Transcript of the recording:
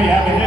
we have